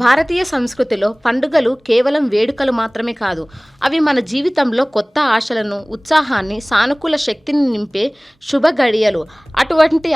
భారతీయ సంస్కృతిలో పండుగలు కేవలం వేడుకలు మాత్రమే కాదు అవి మన జీవితంలో కొత్త ఆశలను ఉత్సాహాన్ని సానుకూల శక్తిని నింపే శుభ గడియలు. అటువంటి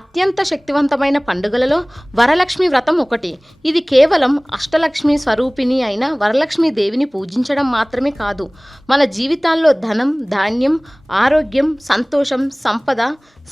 అత్యంత శక్తివంతమైన పండుగలలో వరలక్ష్మి వ్రతం ఒకటి. ఇది కేవలం అష్టలక్ష్మి స్వరూపిణి అయిన వరలక్ష్మి దేవిని పూజించడం మాత్రమే కాదు మన జీవితాల్లో ధనం ధాన్యం ఆరోగ్యం సంతోషం సంపద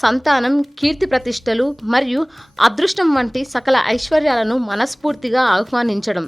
సంతానం కీర్తి ప్రతిష్టలు మరియు అదృష్టం వంటి సకల ఐశ్వర్యాలను మనస్ఫూర్తిగా ఆహ్వానించడం.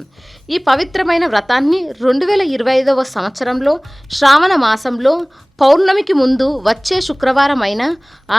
ఈ పవిత్రమైన వ్రతాన్ని రెండు వేల ఇరవై ఐదవ సంవత్సరంలో శ్రావణ మాసంలో పౌర్ణమికి ముందు వచ్చే శుక్రవారం అయిన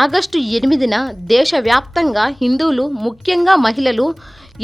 ఆగస్టు ఎనిమిదిన దేశవ్యాప్తంగా హిందువులు ముఖ్యంగా మహిళలు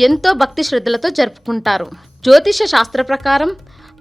ఎంతో భక్తి శ్రద్ధలతో జరుపుకుంటారు. జ్యోతిష శాస్త్ర ప్రకారం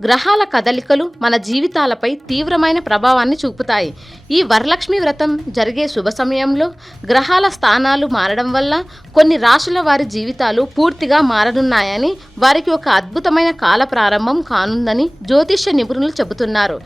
గ్రహాల కదలికలు మన జీవితాలపై తీవ్రమైన ప్రభావాన్ని చూపుతాయి. ఈ వరలక్ష్మి వ్రతం జరిగే శుభ సమయంలో గ్రహాల స్థానాలు మారడం వల్ల కొన్ని రాశుల వారి జీవితాలు పూర్తిగా మారనున్నాయని వారికి ఒక అద్భుతమైన కాల ప్రారంభం కానుందని జ్యోతిష్య నిపుణులు చెబుతున్నారు.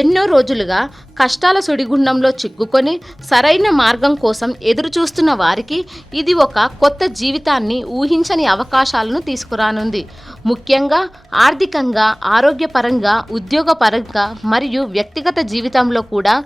ఎన్నో రోజులుగా కష్టాల సుడిగుండంలో చిక్కుకొని సరైన మార్గం కోసం ఎదురు చూస్తున్న వారికి ఇది ఒక కొత్త జీవితాన్ని ఊహించని అవకాశాలను తీసుకురానుంది. ముఖ్యంగా ఆర్థికంగా ఆరోగ్యపరంగా ఉద్యోగపరంగా మరియు వ్యక్తిగత జీవితంలో కూడా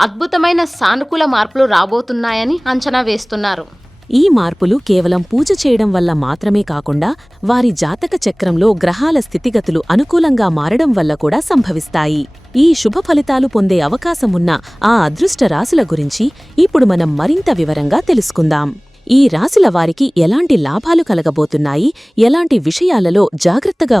అద్భుతమైన సానుకూల మార్పులు రాబోతున్నాయని అంచనా వేస్తున్నారు. ఈ మార్పులు కేవలం పూజ చేయడం వల్ల మాత్రమే కాకుండా వారి జాతక చక్రంలో గ్రహాల స్థితిగతులు అనుకూలంగా మారడం వల్ల కూడా సంభవిస్తాయి. ఈ శుభ ఫలితాలు పొందే అవకాశమున్న ఆ అదృష్ట రాశుల గురించి ఇప్పుడు మనం మరింత వివరంగా తెలుసుకుందాం. ఈ రాశుల వారికి ఎలాంటి లాభాలు కలగబోతున్నాయి? ఎలాంటి విషయాలలో జాగ్రత్తగా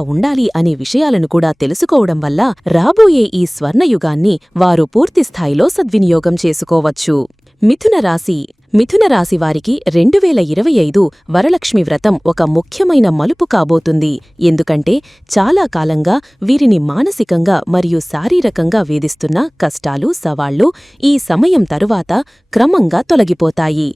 ఉండాలి అనే విషయాలను కూడా తెలుసుకోవడం వల్ల రాబోయే ఈ స్వర్ణయుగాన్ని వారు పూర్తిస్థాయిలో సద్వినియోగం చేసుకోవచ్చు. మిథున రాశి మిథున రాశి వారికి రెండు వేల ఇరవై ఐదు వరలక్ష్మి వ్రతం ఒక ముఖ్యమైన మలుపు కాబోతుంది. ఎందుకంటే చాలా కాలంగా వీరిని మానసికంగా మరియు శారీరకంగా వేధిస్తున్న కష్టాలు సవాళ్ళు ఈ సమయం తరువాత క్రమంగా తొలగిపోతాయి.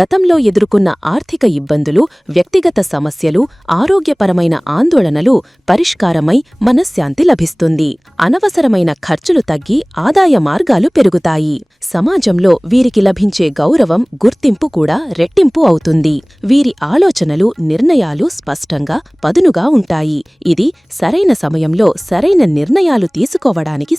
గతంలో ఎదుర్కొన్న ఆర్థిక ఇబ్బందులు వ్యక్తిగత సమస్యలు ఆరోగ్యపరమైన ఆందోళనలు పరిష్కారమై మనశ్శాంతి లభిస్తుంది. అనవసరమైన ఖర్చులు తగ్గి ఆదాయ మార్గాలు పెరుగుతాయి. సమాజంలో వీరికి లభించే గౌరవం గుర్తింపు కూడా రెట్టింపు అవుతుంది. వీరి ఆలోచనలు నిర్ణయాలు స్పష్టంగా పదునుగా ఉంటాయి. ఇది సరైన సమయంలో సరైన నిర్ణయాలు తీసుకోవడానికి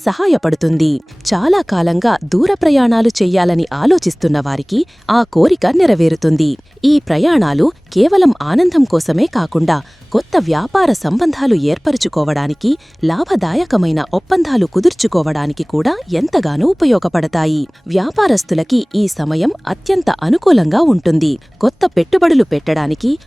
సహాయపడుతుంది. చాలా కాలంగా దూర ప్రయాణాలు చెయ్యాలని ఆలోచిస్తున్న వారికి ఆ కోరిక నెరవేరుతుంది. ఈ ప్రయాణాలు కేవలం ఆనందం కోసమే కాకుండా కొత్త వ్యాపార సంబంధాలు ఏర్పరుచుకోవడానికి లాభదాయకమైన ఒప్పందాలు కుదుర్చుకోవడానికి కూడా ఎంతగానో ఉపయోగపడతాయి. వ్యాపారస్తులకి ఈ సమయం అత్యంత అనుకూలంగా ఉంటుంది. కొత్త పెట్టుబడులు పెట్టడానికి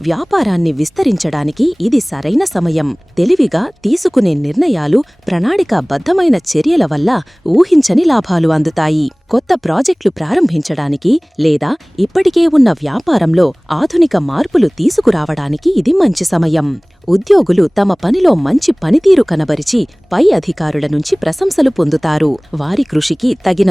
వ్యాపారాన్ని విస్తరించడానికి ఇది సరైన సమయం. తెలివిగా తీసుకునే నిర్ణయాలు ప్రణాళికాబద్ధమైన చర్యల వల్ల ఊహించని లాభాలు అందుతాయి. కొత్త ప్రాజెక్టులు ప్రారంభించడానికి లేదా ఇప్పటికే ఉన్న వ్యాపారంలో ఆధునిక మార్పులు తీసుకురావడానికి ఇది మంచి సమయం. ఉద్యోగులు తమ పనిలో మంచి పనితీరు కనబరిచి పై అధికారుల నుంచి ప్రశంసలు పొందుతారు. వారి కృషికి తగిన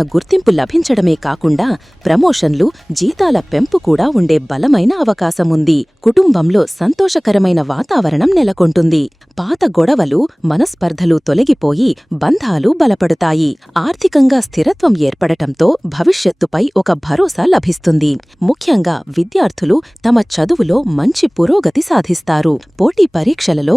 గుర్తింపు లభించడమే కాకుండా ప్రమోషన్లు జీతాల పెంపు కూడా ఉండే బలమైన అవకాశముంది కుటుంబంలో సంతోషకరమైన వాతావరణం నెలకొంటుంది. పాత గొడవలు మనస్పర్ధలు తొలగిపోయి బంధాలు బలపడతాయి. ఆర్థికంగా స్థిరత్వం ఏర్పడటం చేయడంతో భవిష్యత్తుపై ఒక భరోసా లభిస్తుంది. ముఖ్యంగా విద్యార్థులు తమ చదువులో మంచి పురోగతి సాధిస్తారు. పోటీ పరీక్షలలో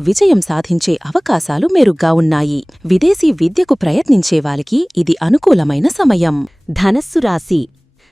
విజయం సాధించే అవకాశాలు మెరుగ్గా ఉన్నాయి. విదేశీ విద్యకు ప్రయత్నించే వారికి ఇది అనుకూలమైన సమయం. ధనస్సు రాశి.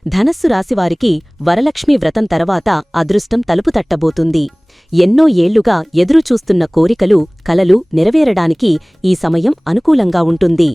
ధనస్సు రాశివారికి వరలక్ష్మి వ్రతం తర్వాత అదృష్టం తలుపు తట్టబోతుంది. ఎన్నో ఏళ్ళుగా ఎదురుచూస్తున్న కోరికలు కలలు నెరవేరడానికి ఈ సమయం అనుకూలంగా ఉంటుంది.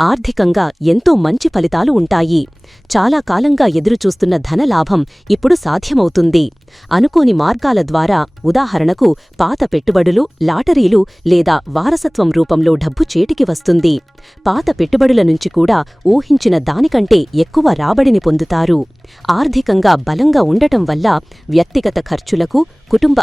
ఆర్థికంగా ఎంతో మంచి ఫలితాలు ఉంటాయి. చాలా కాలంగా ఎదురుచూస్తున్న ధనలాభం ఇప్పుడు సాధ్యమవుతుంది. అనుకోని మార్గాల ద్వారా ఉదాహరణకు పాత పెట్టుబడులు లాటరీలు లేదా వారసత్వం రూపంలో డబ్బు చేటికి వస్తుంది. పాత పెట్టుబడుల నుంచి కూడా ఊహించిన దానికంటే ఎక్కువ రాబడిని పొందుతారు. ఆర్థికంగా బలంగా ఉండటం వల్ల వ్యక్తిగత ఖర్చులకు కుటుంబ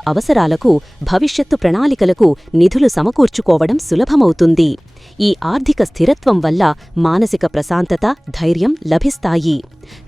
అవసరాలకు భవిష్యత్తు ప్రణాళికలకు నిధులు సమకూర్చుకోవడం సులభమవుతుంది. ఈ ఆర్థిక స్థిరత్వం వల్ల మానసిక ప్రశాంతత ధైర్యం లభిస్తాయి.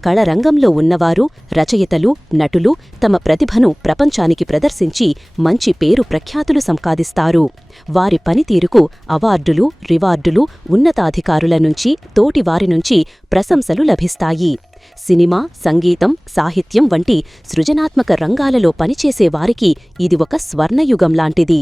కళరంగంలో ఉన్నవారు రచయితలు నటులు తమ ప్రతిభను ప్రపంచానికి ప్రదర్శించి మంచి పేరు ప్రఖ్యాతులు సంపాదిస్తారు. వారి పనితీరుకు అవార్డులు రివార్డులు ఉన్నతాధికారుల నుంచి తోటివారి నుంచి ప్రశంసలు లభిస్తాయి. సినిమా సంగీతం సాహిత్యం వంటి సృజనాత్మక రంగాలలో పనిచేసేవారికి ఇది ఒక స్వర్ణయుగం లాంటిది.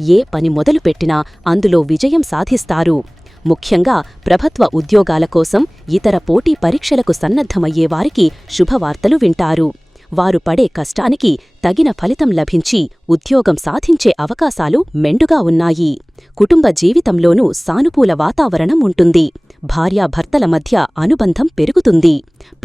ఏ పని మొదలుపెట్టినా అందులో విజయం సాధిస్తారు. ముఖ్యంగా ప్రభుత్వ ఉద్యోగాల కోసం ఇతర పోటీ పరీక్షలకు సన్నద్ధమయ్యేవారికి శుభవార్తలు వింటారు. వారు పడే కష్టానికి తగిన ఫలితం లభించి ఉద్యోగం సాధించే అవకాశాలు మెండుగా ఉన్నాయి. కుటుంబ జీవితంలోనూ సానుకూల వాతావరణం ఉంటుంది. భార్యాభర్తల మధ్య అనుబంధం పెరుగుతుంది.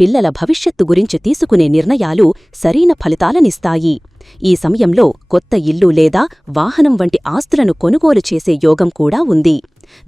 పిల్లల భవిష్యత్తు గురించి తీసుకునే నిర్ణయాలు సరైన ఫలితాలనిస్తాయి. ఈ సమయంలో కొత్త ఇల్లు లేదా వాహనం వంటి ఆస్తులను కొనుగోలు చేసే యోగం కూడా ఉంది.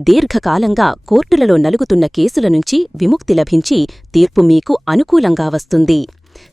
దీర్ఘకాలంగా కోర్టులలో నలుగుతున్న కేసుల నుంచి విముక్తి లభించి తీర్పు మీకు అనుకూలంగా వస్తుంది.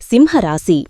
సింహరాశి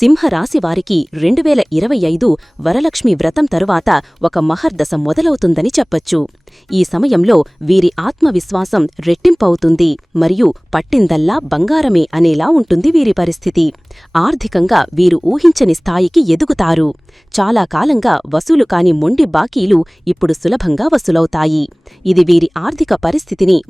సింహరాశివారికి రెండువేల రెండు వేల ఇరవై ఐదు వరలక్ష్మి వ్రతం తరువాత ఒక మహర్దశ మొదలవుతుందని చెప్పొచ్చు. ఈ సమయంలో వీరి ఆత్మవిశ్వాసం రెట్టింపవుతుంది మరియు పట్టిందల్లా బంగారమే అనేలా ఉంటుంది వీరి పరిస్థితి. ఆర్థికంగా వీరు ఊహించని స్థాయికి ఎదుగుతారు. చాలా కాలంగా వసూలు కాని మొండి బాకీలు ఇప్పుడు సులభంగా వసూలవుతాయి. ఇది వీరి ఆర్థిక పరిస్థితిని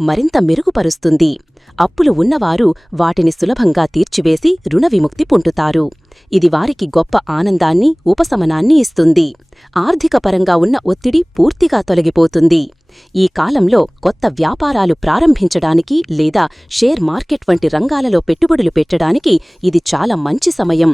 మరింత మెరుగుపరుస్తుంది. అప్పులు ఉన్నవారు వాటిని సులభంగా తీర్చివేసి రుణవిముక్తి పొందుతారు. ఇది వారికి గొప్ప ఆనందాన్ని ఉపశమనాన్ని ఇస్తుంది. ఆర్థికపరంగా ఉన్న ఒత్తిడి పూర్తిగా తొలగిపోతుంది. ఈ కాలంలో కొత్త వ్యాపారాలు ప్రారంభించడానికి లేదా షేర్ మార్కెట్ వంటి రంగాలలో పెట్టుబడులు పెట్టడానికి ఇది చాలా మంచి సమయం.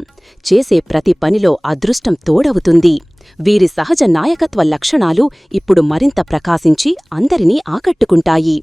చేసే ప్రతి పనిలో అదృష్టం తోడవుతుంది. వీరి సహజ నాయకత్వ లక్షణాలు ఇప్పుడు మరింత ప్రకాశించి అందరినీ ఆకట్టుకుంటాయి.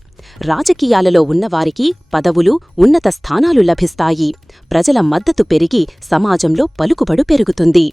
రాజకీయాలలో ఉన్నవారికి పదవులు ఉన్నత స్థానాలు లభిస్తాయి. ప్రజల మద్దతు పెరిగి సమాజంలో పలుకుబడు పెరుగుతుంది.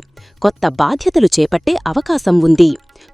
కొత్త బాధ్యతలు చేపట్టే అవకాశం ఉంది.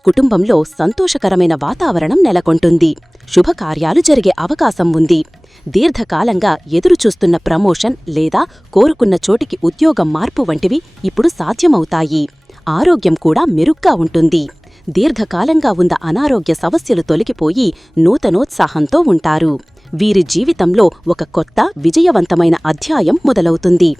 కుటుంబంలో సంతోషకరమైన వాతావరణం నెలకొంటుంది. శుభకార్యాలు జరిగే అవకాశం ఉంది. దీర్ఘకాలంగా ఎదురుచూస్తున్న ప్రమోషన్ లేదా కోరుకున్న చోటికి ఉద్యోగం మార్పు వంటివి ఇప్పుడు సాధ్యమవుతాయి. ఆరోగ్యం కూడా మెరుగ్గా ఉంటుంది. దీర్ఘకాలంగా ఉన్న అనారోగ్య సమస్యలు తొలగిపోయి నూతనోత్సాహంతో ఉంటారు. వీరి జీవితంలో ఒక కొత్త విజయవంతమైన అధ్యాయం మొదలవుతుంది.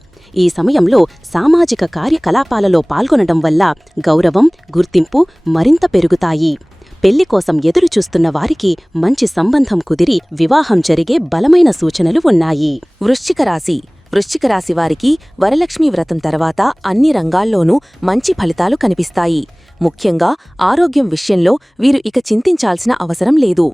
ఈ సమయంలో సామాజిక కార్యకలాపాలలో పాల్గొనడం వల్ల గౌరవం గుర్తింపు మరింత పెరుగుతాయి. పెళ్ళి కోసం ఎదురుచూస్తున్న వారికి మంచి సంబంధం కుదిరి వివాహం జరిగే బలమైన సూచనలు ఉన్నాయి. వృశ్చిక రాశి వృశ్చిక రాశి వారికి వరలక్ష్మి వ్రతం తర్వాత అన్ని రంగాల్లోనూ మంచి ఫలితాలు కనిపిస్తాయి. ముఖ్యంగా ఆరోగ్యం విషయంలో వీరు ఇక చింతించాల్సిన అవసరం లేదు.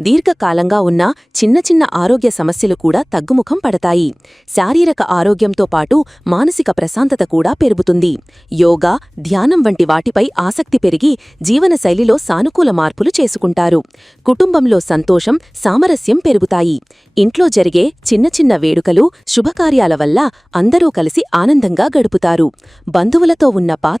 దీర్ఘకాలంగా ఉన్న చిన్న చిన్న ఆరోగ్య సమస్యలు కూడా తగ్గుముఖం పడతాయి. శారీరక ఆరోగ్యంతో పాటు మానసిక ప్రశాంతత కూడా పెరుగుతుంది. యోగా ధ్యానం వంటి వాటిపై ఆసక్తి పెరిగి జీవనశైలిలో సానుకూల మార్పులు చేసుకుంటారు. కుటుంబంలో సంతోషం సామరస్యం పెరుగుతాయి. ఇంట్లో జరిగే చిన్న చిన్న వేడుకలు శుభకార్యాలు వల్ల అందరూ కలిసి ఆనందంగా గడుపుతారు. బంధువులతో ఉన్న పాత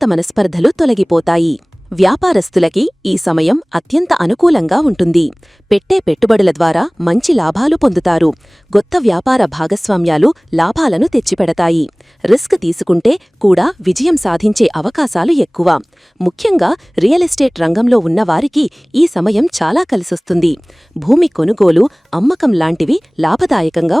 మనస్పర్ధలు తొలగిపోతాయి. వ్యాపారస్తులకి ఈ సమయం అత్యంత అనుకూలంగా ఉంటుంది. పెట్టే పెట్టుబడుల ద్వారా మంచి లాభాలు పొందుతారు. కొత్త వ్యాపార భాగస్వామ్యాలు లాభాలను తెచ్చిపెడతాయి. రిస్క్ తీసుకుంటే కూడా విజయం సాధించే అవకాశాలు ఎక్కువ. ముఖ్యంగా రియల్ ఎస్టేట్ రంగంలో ఉన్నవారికి ఈ సమయం చాలా కలిసొస్తుంది. భూమి కొనుగోలు అమ్మకం లాంటివి లాభదాయకంగా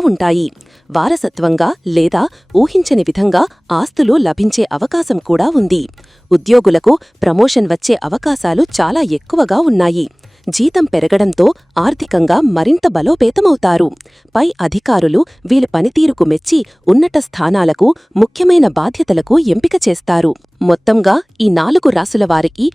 ఉంటాయి. వారసత్వంగా లేదా ఊహించని విధంగా ఆస్తులు లభించే అవకాశం కూడా ఉంది. ఉద్యోగులకు ప్రమోషన్ వచ్చే అవకాశాలు చాలా ఎక్కువగా ఉన్నాయి. జీతం పెరగడంతో ఆర్థికంగా మరింత బలోపేతమవుతారు. పై అధికారులు వీరి పనితీరుకు మెచ్చి ఉన్నత స్థానాలకు ముఖ్యమైన బాధ్యతలకు ఎంపిక చేస్తారు. మొత్తంగా ఈ నాలుగు రాసుల వారికి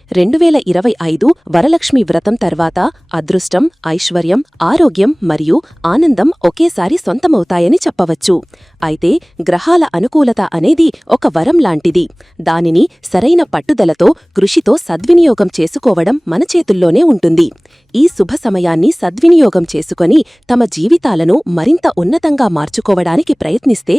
ఇరవై ఐదు వరలక్ష్మి వ్రతం తర్వాత అదృష్టం ఐశ్వర్యం ఆరోగ్యం మరియు ఆనందం ఒకేసారి సొంతమవుతాయని చెప్పవచ్చు. అయితే గ్రహాల అనుకూలత అనేది ఒక వరం లాంటిది. దానిని సరైన పట్టుదలతో కృషితో సద్వినియోగం చేసుకోవడం మన చేతుల్లోనే ఉంటుంది. ఈ శుభ సమయాన్ని సద్వినియోగం చేసుకొని తమ జీవితాలను మరింత ఉన్నతంగా మార్చుకోవడానికి ప్రయత్నిస్తే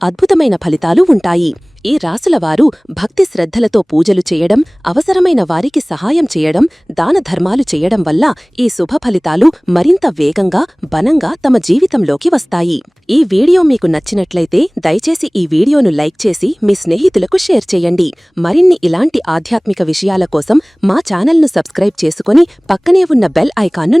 అద్భుతమైన ఫలితాలు ఉంటాయి. ఈ రాసులవారు భక్తి శ్రద్ధలతో పూజలు చేయడం అవసరమైన వారికి సహాయం చేయడం దానధర్మాలు చేయడం వల్ల ఈ శుభ ఫలితాలు మరింత వేగంగా బనంగా తమ జీవితంలోకి వస్తాయి. ఈ వీడియో మీకు నచ్చినట్లయితే దయచేసి ఈ వీడియోను లైక్ చేసి మీ స్నేహితులకు షేర్ చేయండి. మరిన్ని ఇలాంటి ఆధ్యాత్మిక విషయాల కోసం మా ఛానల్ను సబ్స్క్రైబ్ చేసుకుని పక్కనే ఉన్న బెల్ ఐకాన్ను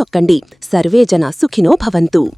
నొక్కండి. సర్వేజన సుఖినో భవంతు.